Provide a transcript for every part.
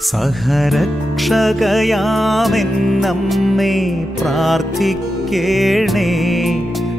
സഹരക്ഷകയാമെന്നമ്മേ പ്രാർത്ഥിക്കേണേ.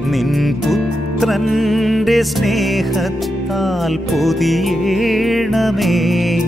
നിൻ പുത്രന്റെ സ്നേഹത്താൽ പൊതിയേണമേ.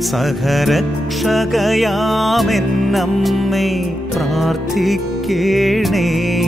സഹരക്ഷകയാമെന്നമ്മേ പ്രാർത്ഥിക്കേണേ.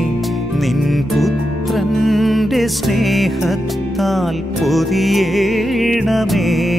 നിൻ പുത്രന്റെ സ്നേഹത്താൽ പൊതിയേണമേ.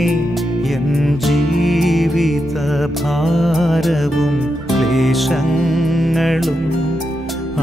ജീവിത ഭാരവും ക്ലേശങ്ങളും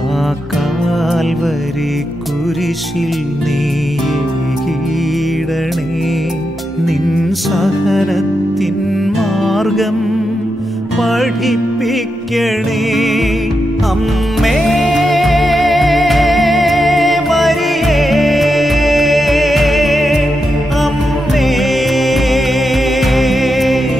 ആ കാൽവരി കുരിശിൽ നീടണേ നിൻ സഹനത്തിൻ മാർഗം പഠിപ്പിക്കണേ. അമ്മേ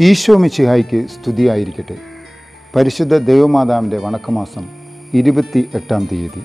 ഈശോ മിശിഹായ്ക്ക് സ്തുതിയായിരിക്കട്ടെ. പരിശുദ്ധ ദൈവമാതാവിന്റെ വണക്കമാസം ഇരുപത്തി എട്ടാം തീയതി.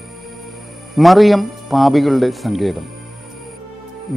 മറിയം പാപികളുടെ സങ്കേതം.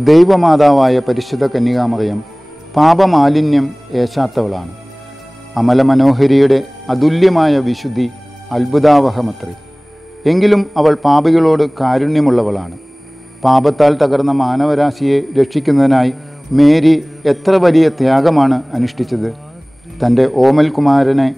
ദൈവമാതാവായ പരിശുദ്ധ കന്യകാമറിയം പാപമാലിന്യം ഏശാത്തവളാണ്. അമലമനോഹരിയുടെ അതുല്യമായ വിശുദ്ധി അത്ഭുതാവഹമത്രേ. എങ്കിലും അവൾ പാപികളോട് കാരുണ്യമുള്ളവളാണ്. പാപത്താൽ തകർന്ന മാനവരാശിയെ രക്ഷിക്കുന്നതിനായി മേരി എത്ര വലിയ ത്യാഗമാണ് അനുഷ്ഠിച്ചത്? തന്റെ ഓമൽകുമാരനെ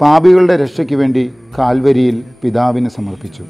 പാപികളുടെ രക്ഷയ്ക്ക് വേണ്ടി കാൽവരിയിൽ പിതാവിന് സമർപ്പിച്ചു.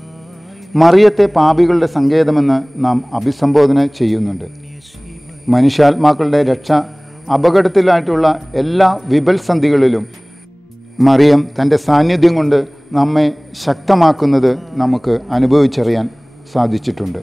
മറിയത്തെ പാപികളുടെ സങ്കേതമെന്ന് നാം അഭിസംബോധന ചെയ്യുന്നുണ്ട്. മനുഷ്യാത്മാക്കളുടെ രക്ഷ അപകടത്തിലായിട്ടുള്ള എല്ലാ വിപൽസന്ധികളിലും മറിയം തന്റെ സാന്നിധ്യം കൊണ്ട് നമ്മെ ശക്തമാക്കുന്നത് നമുക്ക് അനുഭവിച്ചറിയാൻ സാധിച്ചിട്ടുണ്ട്.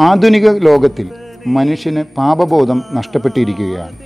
ആധുനിക ലോകത്തിൽ മനുഷ്യന് പാപബോധം നഷ്ടപ്പെട്ടിരിക്കുകയാണ്.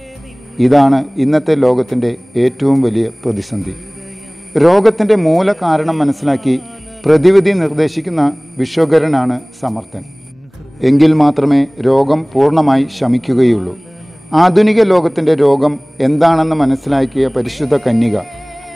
ഇതാണ് ഇന്നത്തെ ലോകത്തിന്റെ ഏറ്റവും വലിയ പ്രതിസന്ധി. രോഗത്തിന്റെ മൂല കാരണം മനസ്സിലാക്കി പ്രതിവിധി നിർദ്ദേശിക്കുന്ന വിശ്വകരനാണ് സമർത്ഥൻ. എങ്കിൽ മാത്രമേ രോഗം പൂർണമായി ശമിക്കുകയുള്ളൂ. ആധുനിക ലോകത്തിന്റെ രോഗം എന്താണെന്ന് മനസ്സിലാക്കിയ പരിശുദ്ധ കന്യക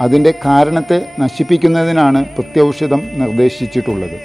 അതിന്റെ കാരണത്തെ നശിപ്പിക്കുന്നതിനാണ് പ്രത്യൗഷധം നിർദ്ദേശിച്ചിട്ടുള്ളത്.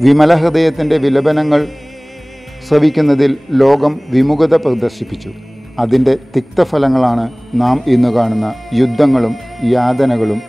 വിമല ഹൃദയത്തിന്റെ വിലപനങ്ങൾ ശ്രവിക്കുന്നതിൽ ലോകം വിമുഖത പ്രദർശിപ്പിച്ചു. അതിന്റെ തിക്തഫലങ്ങളാണ് നാം ഇന്ന് കാണുന്ന യുദ്ധങ്ങളും യാതനകളും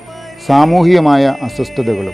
സാമൂഹികമായ അസ്വസ്ഥതകളും.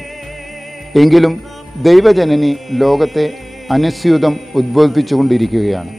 എങ്കിലും ദൈവജനനി ലോകത്തെ അനുസ്യൂതം ഉദ്ബോധിപ്പിച്ചുകൊണ്ടിരിക്കുകയാണ്.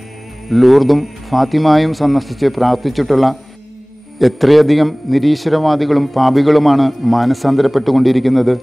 ലൂർദും ഫാത്തിമായും സന്ദർശിച്ച് പ്രാർത്ഥിച്ചിട്ടുള്ള എത്രയധികം നിരീശ്വരവാദികളും പാപികളുമാണ് മാനസാന്തരപ്പെട്ടുകൊണ്ടിരിക്കുന്നത്.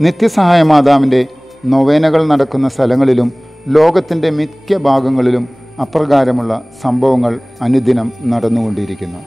നിത്യസഹായ മാതാവിന്റെ നൊവേനകൾ നടക്കുന്ന സ്ഥലങ്ങളിലും ലോകത്തിന്റെ മിക്ക ഭാഗങ്ങളിലും അപ്രകാരമുള്ള സംഭവങ്ങൾ അനുദിനം നടന്നുകൊണ്ടിരിക്കുന്നു.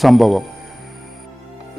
സംഭവം.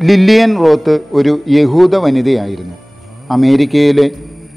ലില്ലിയൻ റോത്ത് ഒരു യഹൂദ വനിതയായിരുന്നു. അമേരിക്കയിലെ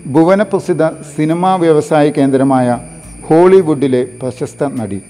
ഭുവനപ്രസിദ്ധ സിനിമാ വ്യവസായ കേന്ദ്രമായ ഹോളിവുഡിലെ പ്രശസ്ത നടി.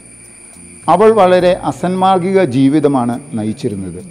അവൾ വളരെ അസന്മാർഗിക ജീവിതമാണ് നയിച്ചിരുന്നത്.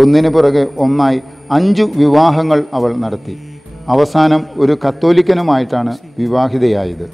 ഒന്നിനു പുറകെ ഒന്നായി അഞ്ചു വിവാഹങ്ങൾ അവൾ നടത്തി. അവസാനം ഒരു കത്തോലിക്കനുമായിട്ടാണ് വിവാഹിതയായത്.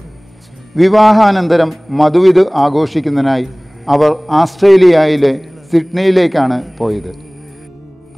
വിവാഹാനന്തരം മധുവിത് ആഘോഷിക്കുന്നതിനായി അവർ ആസ്ട്രേലിയയിലെ സിഡ്നിയിലേക്കാണ് പോയത്.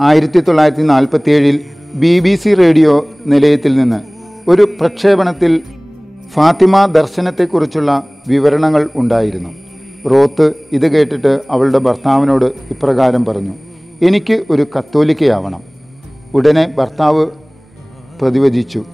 ആയിരത്തി തൊള്ളായിരത്തി നാൽപ്പത്തി ഏഴിൽ ബി ബി സി റേഡിയോ നിലയത്തിൽ നിന്ന് ഒരു പ്രക്ഷേപണത്തിൽ ഫാത്തിമ ദർശനത്തെക്കുറിച്ചുള്ള വിവരണങ്ങൾ ഉണ്ടായിരുന്നു. റോത്ത് ഇത് കേട്ടിട്ട് അവളുടെ ഭർത്താവിനോട് ഇപ്രകാരം പറഞ്ഞു എനിക്ക് ഒരു കത്തോലിക്കയാവണം. ഉടനെ ഭർത്താവ് പ്രതിവചിച്ചു.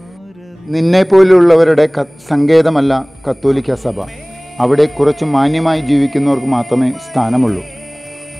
നിന്നെപ്പോലുള്ളവരുടെ ക സങ്കേതമല്ല കത്തോലിക്ക സഭ. അവിടെ കുറച്ച് മാന്യമായി ജീവിക്കുന്നവർക്ക് മാത്രമേ സ്ഥാനമുള്ളൂ.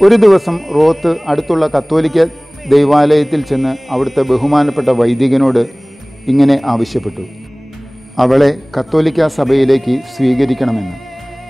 ഒരു ദിവസം റോത്ത് അടുത്തുള്ള കത്തോലിക്ക ദൈവാലയത്തിൽ ചെന്ന് അവിടുത്തെ ബഹുമാനപ്പെട്ട വൈദികനോട് ഇങ്ങനെ ആവശ്യപ്പെട്ടു. അവളെ കത്തോലിക്ക സഭയിലേക്ക് സ്വീകരിക്കണമെന്ന്.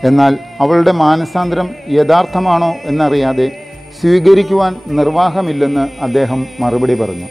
എന്നാൽ അവളുടെ മാനസാന്തരം യഥാർത്ഥമാണോ എന്നറിയാതെ സ്വീകരിക്കുവാൻ നിർവാഹമില്ലെന്ന് അദ്ദേഹം മറുപടി പറഞ്ഞു.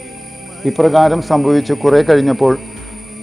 ഇപ്രകാരം സംഭവിച്ച് കുറേ കഴിഞ്ഞപ്പോൾ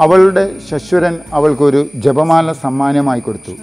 അവളുടെ ശശ്വരൻ അവൾക്കൊരു ജപമാല സമ്മാനമായി കൊടുത്തു.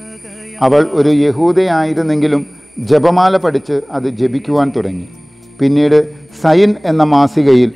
അവൾ ഒരു യഹൂദയായിരുന്നെങ്കിലും ജപമാല പഠിച്ച് അത് ജപിക്കുവാൻ തുടങ്ങി. പിന്നീട് സൈൻ എന്ന മാസികയിൽ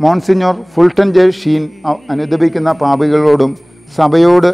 മോൺസിഞ്ഞോർ ഫുൾട്ടൻ ജെ ഷീൻ അനുദപിക്കുന്ന പാപികളോടും സഭയോട്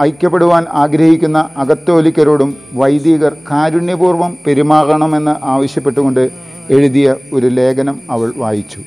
ഐക്യപ്പെടുവാൻ ആഗ്രഹിക്കുന്ന അകത്തോലിക്കരോടും വൈദികർ കാരുണ്യപൂർവം പെരുമാറണമെന്ന് ആവശ്യപ്പെട്ടുകൊണ്ട് എഴുതിയ ഒരു ലേഖനം അവൾ വായിച്ചു.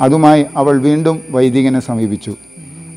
അതുമായി അവൾ വീണ്ടും വൈദികനെ സമീപിച്ചു.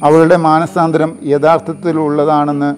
അവളുടെ മാനസാന്തരം യഥാർത്ഥത്തിലുള്ളതാണെന്ന്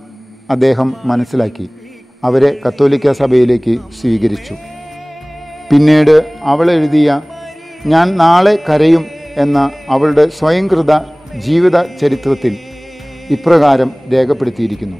അദ്ദേഹം മനസ്സിലാക്കി. അവരെ കത്തോലിക്ക സഭയിലേക്ക് സ്വീകരിച്ചു. പിന്നീട് അവൾ എഴുതിയ ഞാൻ നാളെ കരയും എന്ന അവളുടെ സ്വയംകൃത ജീവിത ചരിത്രത്തിൽ ഇപ്രകാരം രേഖപ്പെടുത്തിയിരിക്കുന്നു.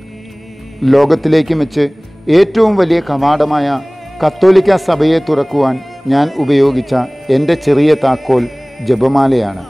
ലോകത്തിലേക്ക് വെച്ച് ഏറ്റവും വലിയ കവാടമായ കത്തോലിക്ക സഭയെ തുറക്കുവാൻ ഞാൻ ഉപയോഗിച്ച എന്റെ ചെറിയ താക്കോൽ ജപമാലയാണ്.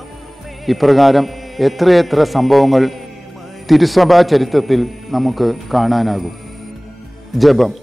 ഇപ്രകാരം എത്രയെത്ര സംഭവങ്ങൾ തിരുസഭാ ചരിത്രത്തിൽ നമുക്ക് കാണാനാകും. ജപം.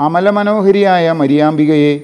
അമലമനോഹരിയായ മരിയാമ്പികയെ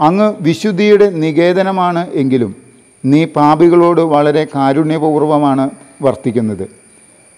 അങ്ങ് വിശുദ്ധിയുടെ നികേതനമാണ് എങ്കിലും നീ പാപികളോട് വളരെ കാരുണ്യപൂർവമാണ് വർത്തിക്കുന്നത്.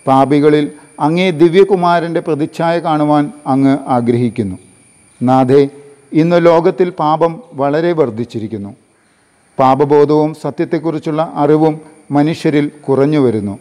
പാപികളിൽ അങ്ങേ ദിവ്യകുമാരന്റെ പ്രതിച്ഛായ കാണുവാൻ അങ്ങ് ആഗ്രഹിക്കുന്നു. നാഥേ ഇന്ന് ലോകത്തിൽ പാപം വളരെ വർദ്ധിച്ചിരിക്കുന്നു. പാപബോധവും സത്യത്തെക്കുറിച്ചുള്ള അറിവും മനുഷ്യരിൽ കുറഞ്ഞു വരുന്നു.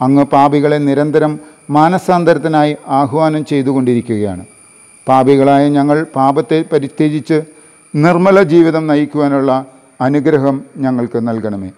അങ്ങ് പാപികളെ നിരന്തരം മാനസാന്തരത്തിനായി ആഹ്വാനം ചെയ്തുകൊണ്ടിരിക്കുകയാണ്. പാപികളായ ഞങ്ങൾ പാപത്തെ പരിത്യജിച്ച് നിർമ്മല ജീവിതം നയിക്കുവാനുള്ള അനുഗ്രഹം ഞങ്ങൾക്ക് നൽകണമേ.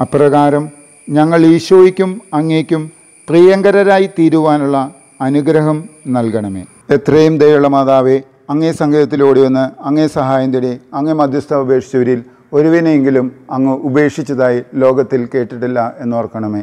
അപ്രകാരം ഞങ്ങൾ ഈശോയ്ക്കും അങ്ങേക്കും പ്രിയങ്കരരായി തീരുവാനുള്ള അനുഗ്രഹം നൽകണമേ. എത്രയും ദയുള്ള മാതാവേ അങ്ങേ സംഗീതത്തിലൂടെ വന്ന് അങ്ങേ സഹായം തേടി അങ്ങേ മധ്യസ്ഥ ഉപേക്ഷിച്ചവരിൽ ഒരുവിനെയെങ്കിലും അങ്ങ് ഉപേക്ഷിച്ചതായി ലോകത്തിൽ കേട്ടിട്ടില്ല എന്നോർക്കണമേ.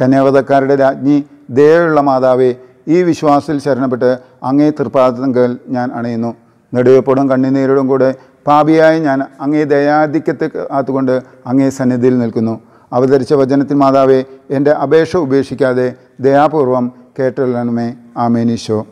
കന്യാവതക്കാരുടെ രാജ്ഞി ദയുള്ള മാതാവേ ഈ വിശ്വാസത്തിൽ ശരണപ്പെട്ട് അങ്ങേ തൃപ്പാദങ്ങൾ ഞാൻ അണയുന്നു. നെടുവപ്പോടും കണ്ണുനീരോടും കൂടെ പാപിയായി ഞാൻ അങ്ങേ ദയാധിക്യത്തെ കാത്തുകൊണ്ട് അങ്ങേ സന്നിധിയിൽ നിൽക്കുന്നു. അവതരിച്ച വചനത്തിൽ മാതാവേ എന്റെ അപേക്ഷ ഉപേക്ഷിക്കാതെ ദയാപൂർവം കേട്ടൊള്ളണമേ ആമേനീശോ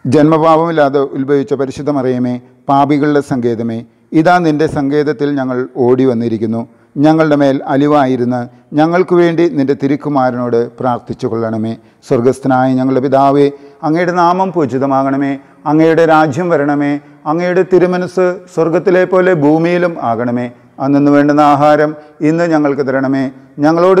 ജന്മപാപമില്ലാതെ ഉത്ഭവിച്ച പരിശുദ്ധമറിയമേ പാപികളുടെ സങ്കേതമേ ഇതാ നിന്റെ സങ്കേതത്തിൽ ഞങ്ങൾ ഓടി വന്നിരിക്കുന്നു. ഞങ്ങളുടെ മേൽ അലിവായിരുന്ന് ഞങ്ങൾക്ക് വേണ്ടി നിന്റെ തിരുക്കുമാരനോട് പ്രാർത്ഥിച്ചു കൊള്ളണമേ. സ്വർഗസ്ഥനായ ഞങ്ങളുടെ പിതാവേ അങ്ങയുടെ നാമം പൂജിതമാകണമേ. അങ്ങയുടെ രാജ്യം വരണമേ. അങ്ങയുടെ തിരുമനസ് സ്വർഗത്തിലെ പോലെ ഭൂമിയിലും ആകണമേ. അന്നു വേണ്ടുന്ന ആഹാരം ഇന്ന് ഞങ്ങൾക്ക് തരണമേ. ഞങ്ങളോട്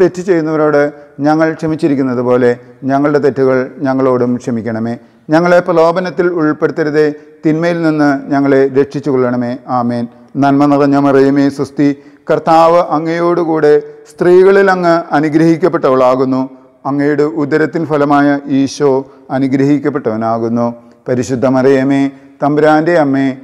തെറ്റ് ചെയ്യുന്നവരോട് ഞങ്ങൾ ക്ഷമിച്ചിരിക്കുന്നത് പോലെ ഞങ്ങളുടെ തെറ്റുകൾ ഞങ്ങളോടും ക്ഷമിക്കണമേ. ഞങ്ങളെ പ്രലോഭനത്തിൽ ഉൾപ്പെടുത്തരുതേ. തിന്മയിൽ നിന്ന് ഞങ്ങളെ രക്ഷിച്ചു കൊള്ളണമേ ആമേൻ. നന്മ നിറഞ്ഞ മറിയമേ സുസ്തി കർത്താവ് അങ്ങയോടുകൂടെ സ്ത്രീകളിൽ അങ്ങ് അനുഗ്രഹിക്കപ്പെട്ടവളാകുന്നു. അങ്ങയുടെ ഉദരത്തിൻ ഫലമായ ഈശോ അനുഗ്രഹിക്കപ്പെട്ടവനാകുന്നു. പരിശുദ്ധ മറിയമേ തമ്പുരാന്റെ അമ്മേ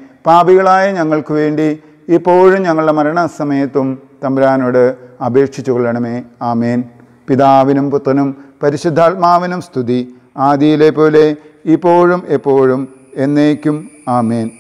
പാപികളായ ഞങ്ങൾക്ക് വേണ്ടി ഇപ്പോഴും ഞങ്ങളുടെ മരണസമയത്തും തമ്പുരാനോട് അപേക്ഷിച്ചു കൊള്ളണമേ. ആമേൻ. പിതാവിനും പുത്രനും പരിശുദ്ധാത്മാവിനും സ്തുതി. ആദിയിലെ പോലെ ഇപ്പോഴും എപ്പോഴും എന്നേക്കും ആമേൻ.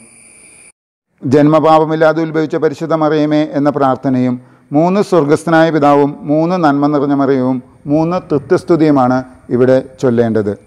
ജന്മപാപമില്ലാതെ ഉത്ഭവിച്ച പരിശുദ്ധ മറിയമേ എന്ന പ്രാർത്ഥനയും മൂന്ന് സ്വർഗസ്ഥനായ പിതാവും മൂന്ന് നന്മ നിറഞ്ഞ മറിയവും മൂന്ന് തൃത്യസ്തുതിയുമാണ് ഇവിടെ ചൊല്ലേണ്ടത്.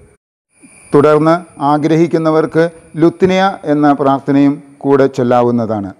തുടർന്ന് ആഗ്രഹിക്കുന്നവർക്ക് ലുത്തിനിയ എന്ന പ്രാർത്ഥനയും കൂടെ ചൊല്ലാവുന്നതാണ്.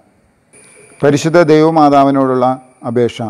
പരിശുദ്ധ ദൈവമാതാവിനോടുള്ള അപേക്ഷ.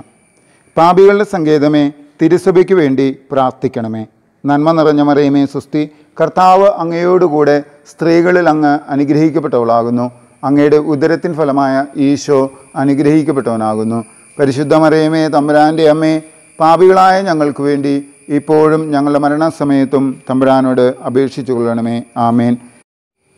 പാപികളുടെ സങ്കേതമേ തിരുസഭയ്ക്ക് വേണ്ടി പ്രാർത്ഥിക്കണമേ. നന്മ നിറഞ്ഞ മറിയമേ സുസ്തി കർത്താവ് അങ്ങയോടുകൂടെ സ്ത്രീകളിൽ അങ്ങ് അനുഗ്രഹിക്കപ്പെട്ടവളാകുന്നു. അങ്ങയുടെ ഉദരത്തിൻ ഫലമായ ഈശോ അനുഗ്രഹിക്കപ്പെട്ടവനാകുന്നു. പരിശുദ്ധ മറിയമേ തമ്പുരാന്റെ അമ്മേ പാപികളായ ഞങ്ങൾക്ക് വേണ്ടി ഇപ്പോഴും ഞങ്ങളുടെ മരണസമയത്തും തമ്പുരാനോട് അപേക്ഷിച്ചു കൊള്ളണമേ ആമേൻ.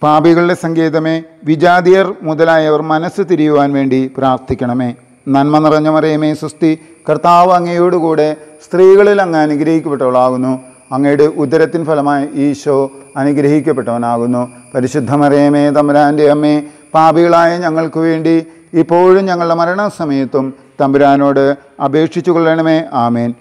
പാപികളുടെ സങ്കേതമേ വിജാതിയർ മുതലായവർ മനസ്സ് തിരിയുവാൻ വേണ്ടി പ്രാർത്ഥിക്കണമേ. നന്മ നിറഞ്ഞ മറിയമേ സുസ്തി കർത്താവ് അങ്ങയോടുകൂടെ സ്ത്രീകളിൽ അങ്ങ് അനുഗ്രഹിക്കപ്പെട്ടവളാകുന്നു. അങ്ങയുടെ ഉദരത്തിൻ ഫലമായി ഈശോ അനുഗ്രഹിക്കപ്പെട്ടവനാകുന്നു. പരിശുദ്ധ മറിയമേ തമ്പുരാന്റെ അമ്മേ പാപികളായ ഞങ്ങൾക്ക് വേണ്ടി ഇപ്പോഴും ഞങ്ങളുടെ മരണസമയത്തും തമ്പുരാനോട് അപേക്ഷിച്ചു കൊള്ളണമേ. ആമേൻ.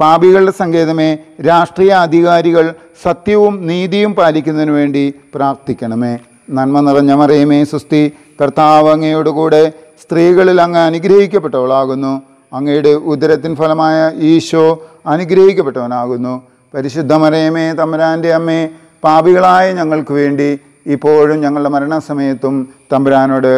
പാപികളുടെ സങ്കേതമേ രാഷ്ട്രീയ അധികാരികൾ സത്യവും നീതിയും പാലിക്കുന്നതിനു വേണ്ടി പ്രാർത്ഥിക്കണമേ. നന്മ നിറഞ്ഞ മറിയമേ സുസ്തി കർത്താവ് അങ്ങയോടുകൂടെ സ്ത്രീകളിൽ അങ്ങ് അനുഗ്രഹിക്കപ്പെട്ടവളാകുന്നു. അങ്ങയുടെ ഉദരത്തിൻ ഫലമായ ഈശോ അനുഗ്രഹിക്കപ്പെട്ടവനാകുന്നു. പരിശുദ്ധ മറിയമേ തമ്പുരാന്റെ അമ്മേ പാപികളായ ഞങ്ങൾക്ക് വേണ്ടി ഇപ്പോഴും ഞങ്ങളുടെ മരണസമയത്തും തമ്പുരാനോട്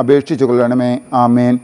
അപേക്ഷിച്ചു കൊള്ളണമേ ആമേൻ.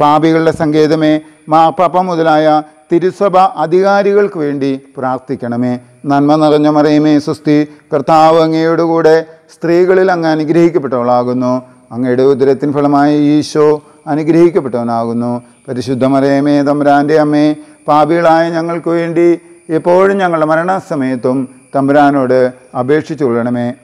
പാപികളുടെ സങ്കേതമേ മാപ്പാപ്പ മുതലായ തിരുസഭ അധികാരികൾക്ക് വേണ്ടി പ്രാർത്ഥിക്കണമേ. നന്മ നിറഞ്ഞ മറിയമേ സുസ്തി കർത്താവ് അങ്ങയോടുകൂടെ സ്ത്രീകളിൽ അങ്ങ് അനുഗ്രഹിക്കപ്പെട്ടവളാകുന്നു. അങ്ങയുടെ ഉദരത്തിൻ ഫലമായ ഈശോ അനുഗ്രഹിക്കപ്പെട്ടവനാകുന്നു. പരിശുദ്ധ മറിയമേ തമ്പുരാന്റെ അമ്മേ പാപികളായ ഞങ്ങൾക്ക് വേണ്ടി എപ്പോഴും ഞങ്ങളുടെ മരണസമയത്തും തമ്പുരാനോട് അപേക്ഷിച്ചു കൊള്ളണമേ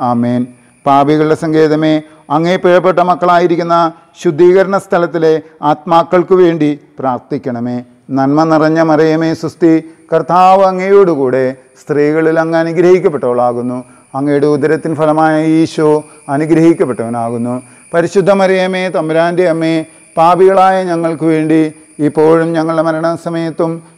ആമേൻ. പാപികളുടെ സങ്കേതമേ അങ്ങേ പിഴപ്പെട്ട മക്കളായിരിക്കുന്ന ശുദ്ധീകരണ സ്ഥലത്തിലെ ആത്മാക്കൾക്ക് വേണ്ടി പ്രാർത്ഥിക്കണമേ. നന്മ നിറഞ്ഞ മറിയമേ സുസ്തി കർത്താവ് അങ്ങയോടുകൂടെ സ്ത്രീകളിൽ അങ്ങ് അനുഗ്രഹിക്കപ്പെട്ടവളാകുന്നു. അങ്ങയുടെ ഉദരത്തിൻ ഫലമായ ഈശോ അനുഗ്രഹിക്കപ്പെട്ടവനാകുന്നു. പരിശുദ്ധ മറിയമേ തമ്പുരാന്റെ അമ്മേ പാപികളായ ഞങ്ങൾക്ക് വേണ്ടി ഇപ്പോഴും ഞങ്ങളുടെ മരണസമയത്തും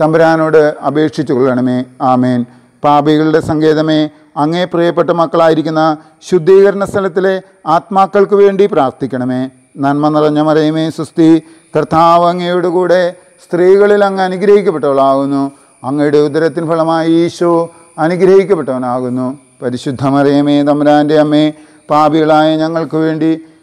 തമ്പുരാനോട് അപേക്ഷിച്ചു കൊള്ളണമേ ആമേൻ. പാപികളുടെ സങ്കേതമേ അങ്ങേ പ്രിയപ്പെട്ട മക്കളായിരിക്കുന്ന ശുദ്ധീകരണ സ്ഥലത്തിലെ ആത്മാക്കൾക്ക് വേണ്ടി പ്രാർത്ഥിക്കണമേ. നന്മ നിറഞ്ഞ മറിയമേ സുസ്തി കർത്താവ് അങ്ങയുടെ കൂടെ സ്ത്രീകളിൽ അങ്ങ് അനുഗ്രഹിക്കപ്പെട്ടവളാകുന്നു. അങ്ങയുടെ ഉദരത്തിൻ ഫലമായി ഈശോ അനുഗ്രഹിക്കപ്പെട്ടവനാകുന്നു. പരിശുദ്ധ മറിയമേ തമ്പുരാന്റെ അമ്മേ പാപികളായ ഞങ്ങൾക്ക് വേണ്ടി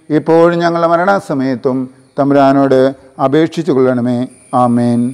ഇപ്പോഴും ഞങ്ങളുടെ മരണസമയത്തും തമ്പുരാനോട് അപേക്ഷിച്ചു കൊള്ളണമേ. ആമേൻ.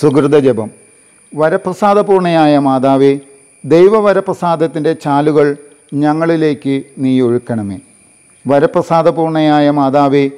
സുഹൃത ജപം വരപ്രസാദപൂർണയായ മാതാവേ ദൈവവരപ്രസാദത്തിന്റെ ചാലുകൾ ഞങ്ങളിലേക്ക് നീ ഒഴുക്കണമേ. വരപ്രസാദപൂർണയായ മാതാവേ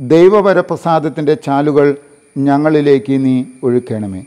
ദൈവവരപ്രസാദത്തിന്റെ ചാലുകൾ ഞങ്ങളിലേക്ക് നീ ഒഴുക്കണമേ.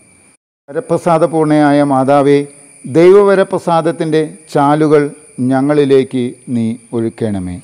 വരപ്രസാദപൂർണയായ മാതാവേ ദൈവവരപ്രസാദത്തിന്റെ ചാലുകൾ ഞങ്ങളിലേക്ക് നീ ഒഴുക്കണമേ.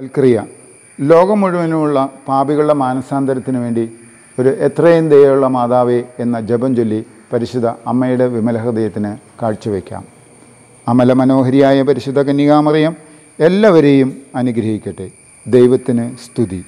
കൽക്രിയ ലോകം മുഴുവനുമുള്ള പാപികളുടെ മാനസാന്തരത്തിന് വേണ്ടി ഒരു എത്രയും ദയുള്ള മാതാവേ എന്ന ജപം ചൊല്ലി പരിശുദ്ധ അമ്മയുടെ വിമല ഹൃദയത്തിന് കാഴ്ചവെക്കാം. അമല മനോഹരിയായ പരിശുദ്ധ കന്യകാമറിയം എല്ലാവരെയും അനുഗ്രഹിക്കട്ടെ. ദൈവത്തിന് സ്തുതി.